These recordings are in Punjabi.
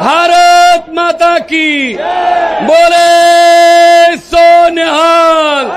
भारत माता की बोले सो निहाल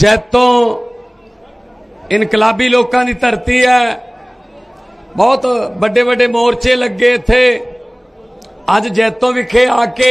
ਜੈਤੋਂ ਇਨਕਲਾਬੀ ਲੋਕਾਂ ਦੀ ਧਰਤੀ ਹੈ ਬਹੁਤ ਵੱਡੇ ਵੱਡੇ ਮੋਰਚੇ ਲੱਗੇ ਇੱਥੇ ਅੱਜ ਜੈਤੋਂ ਵਿਖੇ ਆ ਕੇ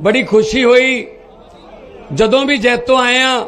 ਬੜੀ ਖੁਸ਼ੀ ਹੋਈ ਜਦੋਂ ਵੀ ਜੈਤੋਂ ਆਏ ਆ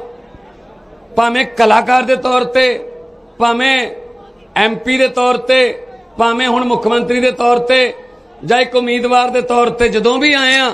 ਭਾਵੇਂ ਕਲਾਕਾਰ ਦੇ ਤੌਰ ਤੇ ਭਾਵੇਂ ਐਮਪੀ ਦੇ ਤੌਰ ਤੇ, ਭਾਵੇਂ ਹੁਣ ਮੁੱਖ ਮੰਤਰੀ ਦੇ ਤੌਰ ਤੇ ਜਾਂ ਇੱਕ ਉਮੀਦਵਾਰ ਦੇ ਤੌਰ ਤੇ ਜਦੋਂ ਵੀ ਆਏ ਆ,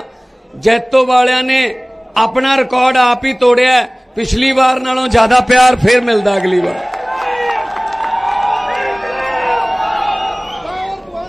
ਜੈਤੋ ਵਾਲਿਆਂ ਨੇ ਆਪਣਾ ਰਿਕਾਰਡ ਆਪ ਹੀ ਤੋੜਿਆ ਪਿਛਲੀ ਵਾਰ ਨਾਲੋਂ ਜ਼ਿਆਦਾ ਪਿਆਰ ਫੇਰ ਮਿਲਦਾ ਅਗਲੀ ਵਾਰ।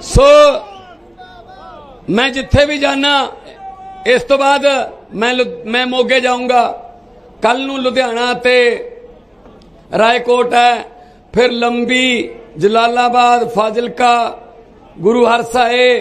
ਸੋ ਮੈਂ ਜਿੱਥੇ ਵੀ ਜਾਣਾ ਇਸ ਤੋਂ ਬਾਅਦ ਮੈਂ ਮੈਂ ਮੋਗੇ ਜਾਊਂਗਾ। ਕੱਲ ਨੂੰ ਲੁਧਿਆਣਾ ਤੇ ਰਾਏਕੋਟ ਹੈ। ਫਿਰ ਲੰਬੀ ਜਲਾਲਾਬਾਦ ਫਾਜ਼ਿਲਕਾ ਗੁਰੂ ਹਰਸਾਏ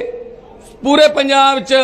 ਪੂਰੇ ਪੰਜਾਬ 'ਚ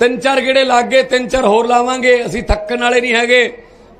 ਤਿੰਨ ਚਾਰ ਗੇੜੇ ਲੱਗੇ ਤਿੰਨ ਚਾਰ ਹੋਰ ਲਾਵਾਂਗੇ ਅਸੀਂ ਥੱਕਣ ਵਾਲੇ ਨਹੀਂ ਹੈਗੇ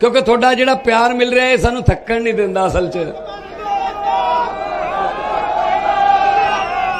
ਕਿਉਂਕਿ ਤੁਹਾਡਾ ਜਿਹੜਾ ਪਿਆਰ ਮਿਲ ਰਿਹਾ ਇਹ ਸਾਨੂੰ ਥੱਕਣ ਨਹੀਂ ਦਿੰਦਾ ਅਸਲ 'ਚ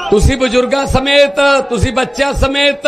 ਤੁਸੀਂ ਬਜ਼ੁਰਗਾਂ ਸਮੇਤ ਤੁਸੀਂ ਬੱਚਿਆਂ ਸਮੇਤ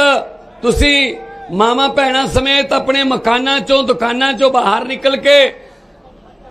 ਤੁਸੀਂ ਮਾਮਾ ਭੈਣਾਂ ਸਮੇਤ ਆਪਣੇ ਮਕਾਨਾਂ ਚੋਂ ਦੁਕਾਨਾਂ ਚੋਂ ਬਾਹਰ ਨਿਕਲ ਕੇ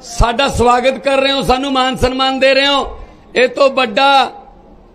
ਸਾਡਾ ਸਵਾਗਤ ਕਰ ਰਹੇ ਹੋ, ਸਾਨੂੰ ਮਾਨ ਸਨਮਾਨ ਦੇ ਰਹੇ ਹੋ। ਇਹ ਤੋਂ ਵੱਡਾ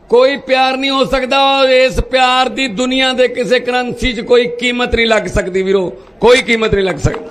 ਕੋਈ ਪਿਆਰ ਨਹੀਂ ਹੋ ਸਕਦਾ, ਔਰ ਇਸ ਪਿਆਰ ਦੀ ਦੁਨੀਆ ਦੇ ਕਿਸੇ ਕਰੰਸੀ 'ਚ ਕੋਈ ਕੀਮਤ ਨਹੀਂ ਲੱਗ ਸਕਦੀ ਵੀਰੋ, ਕੋਈ ਕੀਮਤ ਨਹੀਂ ਲੱਗ ਸਕਦੀ।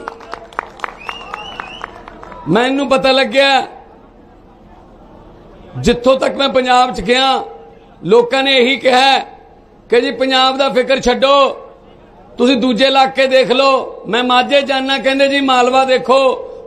ਮੈਨੂੰ ਪਤਾ ਲੱਗਿਆ, ਜਿੱਥੋਂ ਤੱਕ ਮੈਂ ਪੰਜਾਬ 'ਚ ਗਿਆ, ਲੋਕਾਂ ਨੇ ਇਹੀ ਕਿਹਾ ਕਿ ਜੀ ਪੰਜਾਬ ਦਾ ਫਿਕਰ ਛੱਡੋ, ਤੁਸੀਂ ਦੂਜੇ ਇਲਾਕੇ ਦੇਖ ਲਓ, ਮੈਂ ਮਾਝੇ ਜਾਣਾ ਕਹਿੰਦੇ ਜੀ ਮਾਲਵਾ ਦੇਖੋ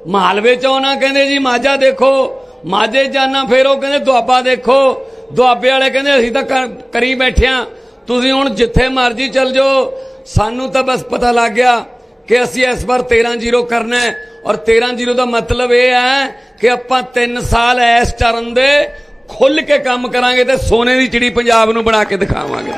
ਮਾਲਵੇ ਚ ਆਉਣਾ ਕਹਿੰਦੇ ਜੀ ਮਾਝਾ ਦੇਖੋ, ਮਾਝੇ ਜਾਣਾ ਫਿਰ ਉਹ ਕਹਿੰਦੇ ਦੁਆਬਾ ਦੇਖੋ, ਦੁਆਬੇ ਵਾਲੇ ਕਹਿੰਦੇ ਅਸੀਂ ਤਾਂ ਕਰ- ਕਰੀ ਬੈਠਿਆਂ ਤੁਸੀਂ ਹੁਣ ਜਿੱਥੇ ਮਰਜ਼ੀ ਚੱਲ ਜਾਓ, ਸਾਨੂੰ ਤਾਂ ਬਸ ਪਤਾ ਲੱਗ ਗਿਆ ਕਿ ਅਸੀਂ ਇਸ ਵਾਰ 13-0 ਕਰਨਾ ਹੈ। ਔਰ 13-0 ਦਾ ਮਤਲਬ ਇਹ ਹੈ ਕਿ ਆਪਾਂ 3 ਸਾਲ ਐਸ ਚਰਨ ਦੇ ਖੁੱਲ ਕੇ ਕੰਮ ਕਰਾਂਗੇ ਤੇ ਸੋਨੇ ਦੀ ਚਿੜੀ ਪੰਜਾਬ ਨੂੰ ਬਣਾ ਕੇ ਦਿਖਾਵਾਂਗੇ।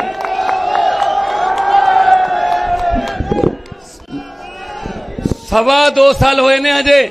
ਸਵਾ ਦੋ ਸਾਲ ਹੋਏ ਨੇ ਹਜੇ।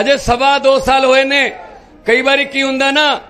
ਹਜੇ ਸਵਾ ਦੋ ਸਾਲ ਹੋਏ ਨੇ। ਕਈ ਵਾਰੀ ਕੀ ਹੁੰਦਾ ਨਾ,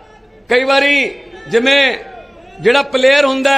ਕਈ ਵਾਰੀ ਜਿਵੇਂ ਜਿਹੜਾ ਪਲੇਅਰ ਹੁੰਦਾ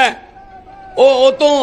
ਉਹ ਉਹ ਤੋਂ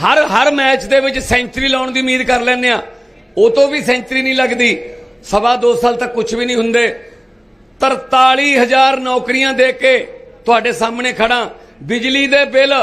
ਹਰ ਹਰ ਮੈਚ ਦੇ ਵਿੱਚ ਸੈਂਚਰੀ ਲਾਉਣ ਦੀ ਉਮੀਦ ਕਰ ਲੈਂਦੇ ਆ। ਉਹ ਤੋਂ ਵੀ ਸੈਂਚਰੀ ਨਹੀਂ ਲੱਗਦੀ। ਸਵਾ ਦੋ ਸਾਲ ਤੱਕ ਕੁਝ ਵੀ ਨਹੀਂ ਹੁੰਦੇ। 43000 ਨੌਕਰੀਆਂ ਦੇ ਕੇ ਤੁਹਾਡੇ ਸਾਹਮਣੇ ਖੜਾ ਬਿਜਲੀ ਦੇ ਬਿੱਲ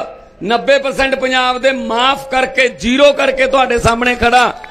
90% ਪੰਜਾਬ ਦੇ ਮਾਫ ਕਰਕੇ, ਜ਼ੀਰੋ ਕਰਕੇ ਤੁਹਾਡੇ ਸਾਹਮਣੇ ਖੜਾ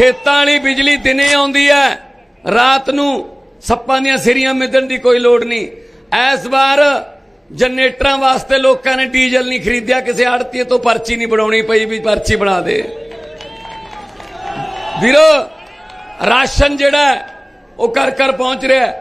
ਖੇਤਾਂ ਵਾਲੀ ਬਿਜਲੀ ਦਿਨੇ ਆਉਂਦੀ ਹੈ, ਰਾਤ ਨੂੰ ਸੱਪਾਂ ਦੀਆਂ ਸਿਰੀਆਂ ਮਿੱਧਣ ਦੀ ਕੋਈ ਲੋੜ ਨਹੀਂ। ਇਸ ਵਾਰ ਜਨਰੇਟਰਾਂ ਵਾਸਤੇ ਲੋਕਾਂ ਨੇ ਡੀਜ਼ਲ ਨਹੀਂ ਖਰੀਦਿਆ, ਕਿਸੇ ਆੜਤੀ ਤੋਂ ਪਰਚੀ ਨਹੀਂ ਬਣਾਉਣੀ ਪਈ ਵੀ ਪਰਚੀ ਬਣਾ ਦੇ। ਵੀਰੋ, ਰਾਸ਼ਨ ਜਿਹੜਾ ਉਹ ਕਰ ਕਰ ਪਹੁੰਚ ਰਿਹਾ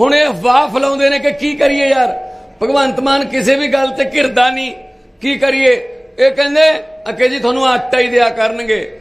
ਹੁਣ ਇਹ ਅਫਵਾਹ ਫਲਾਉਂਦੇ ਨੇ ਕਿ ਕੀ ਕਰੀਏ ਯਾਰ? ਭਗਵੰਤ ਮਾਨ ਕਿਸੇ ਵੀ ਗੱਲ ਤੇ ਘਿਰਦਾ ਨਹੀਂ। ਕੀ ਕਰੀਏ? ਇਹ ਕਹਿੰਦੇ, ਅਕੇ ਜੀ, ਤੁਹਾਨੂੰ ਆਟਾ ਹੀ ਦਿਆ ਕਰਨਗੇ।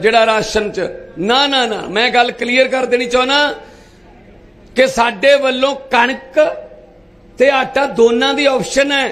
ਜਿਹੜਾ ਰਾਸ਼ਨ ਚ ਨਾ ਨਾ ਨਾ, ਮੈਂ ਗੱਲ ਕਲੀਅਰ ਕਰ ਦੇਣੀ ਚਾਹਨਾ ਕਿ ਸਾਡੇ ਵੱਲੋਂ ਕਣਕ ਤੇ ਆਟਾ ਦੋਨਾਂ ਦੀ ਆਪਸ਼ਨ ਹੈ।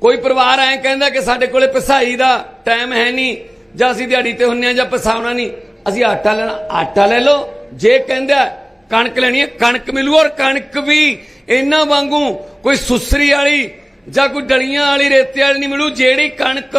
ਕੋਈ ਪਰਿਵਾਰ ਐ ਕਹਿੰਦਾ ਕਿ ਸਾਡੇ ਕੋਲੇ ਪਸਾਈ ਦਾ ਟਾਈਮ ਹੈ ਨਹੀਂ, ਜਾਂ ਅਸੀਂ ਦਿਹਾੜੀ ਤੇ ਹੁੰਨੇ ਆ ਜਾਂ ਪਸਾਉਣਾ ਨਹੀਂ, ਅਸੀਂ ਆਟਾ ਲੈਣਾ। ਆਟਾ ਲੈ ਲਓ। ਜੇ ਕਹਿੰਦਾ ਕਣਕ ਲੈਣੀ ਹੈ, ਕਣਕ ਮਿਲੂ ਔਰ ਕਣਕ ਵੀ ਇਹਨਾਂ ਵਾਂਗੂ ਕੋਈ ਸੁਸਰੀ ਵਾਲੀ ਜਾਂ ਕੋਈ ਡਲੀਆਂ ਵਾਲੀ ਰੇਤੇ ਵਾਲੀ ਨਹੀਂ ਮਿਲੂ, ਜਿਹੜੀ ਕਣਕ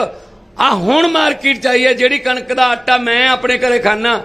ਆ ਹੁਣ ਮਾਰਕੀਟ ਚ ਆਈ ਹੈ, ਜਿਹੜੀ ਕਣਕ ਦਾ ਆਟਾ ਮੈਂ ਆਪਣੇ ਘਰੇ ਖਾਣਾ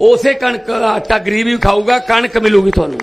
ਉਸੇ ਕਣਕ ਦਾ ਆਟਾ ਗਰੀਬ ਵੀ ਖਾਊਗਾ, ਕਣਕ ਮਿਲੂਗੀ ਤੁਹਾਨੂੰ।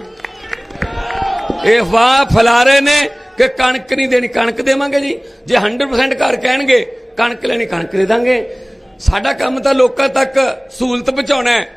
ਇਹ ਵਾਹ ਫੈਲਾ ਰਹੇ ਨੇ ਕਿ ਕਣਕ ਨਹੀਂ ਦੇਣੀ, ਕਣਕ ਦੇਵਾਂਗੇ ਜੀ। ਜੇ 100% ਘਰ ਕਹਿਣਗੇ, ਕਣਕ ਲੈਣੀ, ਕਣਕ ਦੇ ਦਾਂਗੇ। ਸਾਡਾ ਕੰਮ ਤਾਂ ਲੋਕਾਂ ਤੱਕ ਸਹੂਲਤ ਪਹੁੰਚਾਉਣਾ ਹੈ।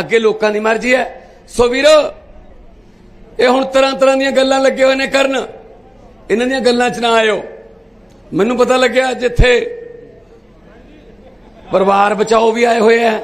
ਅੱਗੇ ਲੋਕਾਂ ਦੀ ਮਰਜ਼ੀ ਹੈ। ਸੋ ਵੀਰੋ, ਇਹ ਹੁਣ ਤਰ੍ਹਾਂ ਤਰ੍ਹਾਂ ਦੀਆਂ ਗੱਲਾਂ ਲੱਗੇ ਹੋਏ ਨੇ ਕਰਨ। ਇਹਨਾਂ ਦੀਆਂ ਗੱਲਾਂ 'ਚ ਨਾ ਆਇਓ। ਮੈਨੂੰ ਪਤਾ ਲੱਗਿਆ, ਜਿੱਥੇ ਪਰਿਵਾਰ ਬਚਾਓ ਵੀ ਆਏ ਹੋਏ ਆ।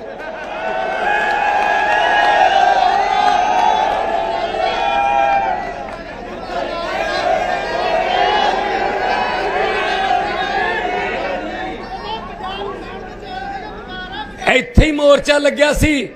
ਇੱਥੇ ਹੀ ਮੋਰਚਾ ਲੱਗਿਆ ਸੀ।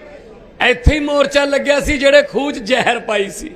ਇੱਥੇ ਹੀ ਮੋਰਚਾ ਲੱਗਿਆ ਸੀ ਜਿਹੜੇ ਖੂਜ ਜ਼ਹਿਰ ਪਾਈ ਸੀ।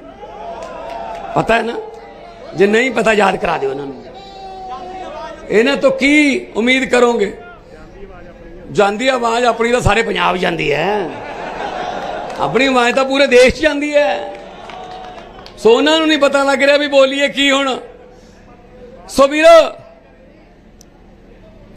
ਪਤਾ ਹੈ ਨਾ? ਜੇ ਨਹੀਂ ਪਤਾ ਯਾਦ ਕਰਾ ਦਿਓ ਉਹਨਾਂ ਨੂੰ। ਇਹਨਾਂ ਤੋਂ ਕੀ ਉਮੀਦ ਕਰੋਗੇ? ਜਾਂਦੀ ਆਵਾਜ਼, ਆਪਣੀ ਤਾਂ ਸਾਰੇ ਪੰਜਾਬ ਜਾਂਦੀ ਹੈ ਆਪਣੀ ਆਵਾਜ਼ ਤਾਂ ਪੂਰੇ ਦੇਸ਼ 'ਚ ਜਾਂਦੀ ਹੈ ਸੋ ਉਹਨਾਂ ਨੂੰ ਨਹੀਂ ਪਤਾ ਲੱਗ ਰਿਹਾ ਵੀ ਬੋਲੀਏ ਕੀ ਹੁਣ। ਸੋ ਵੀਰੋ,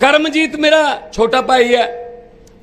ਕਰਮਜੀਤ ਮੇਰਾ ਛੋਟਾ ਭਾਈ ਹੈ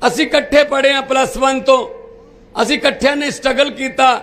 ਅਸੀਂ ਇਕੱਠੇ ਪੜ੍ਹੇ ਆ ਪਲੱਸ 1 ਤੋਂ। ਅਸੀਂ ਇਕੱਠਿਆਂ ਨੇ ਸਟਰਗਲ ਕੀਤਾ,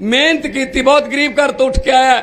ਮਿਹਨਤ ਕੀਤੀ, ਬਹੁਤ ਗਰੀਬ ਘਰ ਤੋਂ ਉੱਠ ਕੇ ਆਇਆ।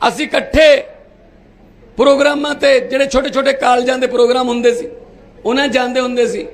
ਅਸੀਂ ਇਕੱਠੇ ਪ੍ਰੋਗਰਾਮਾਂ ਤੇ, ਜਿਹੜੇ ਛੋਟੇ ਛੋਟੇ ਕਾਲਜਾਂ ਦੇ ਪ੍ਰੋਗਰਾਮ ਹੁੰਦੇ ਸੀ ਉਹਨਾਂ ਜਾਂਦੇ ਹੁੰਦੇ ਸੀ।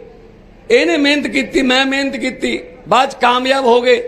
ਇਹਨੇ ਮਿਹਨਤ ਕੀਤੀ, ਮੈਂ ਮਿਹਨਤ ਕੀਤੀ, ਬਾਅਦ 'ਚ ਕਾਮਯਾਬ ਹੋ ਗਏ।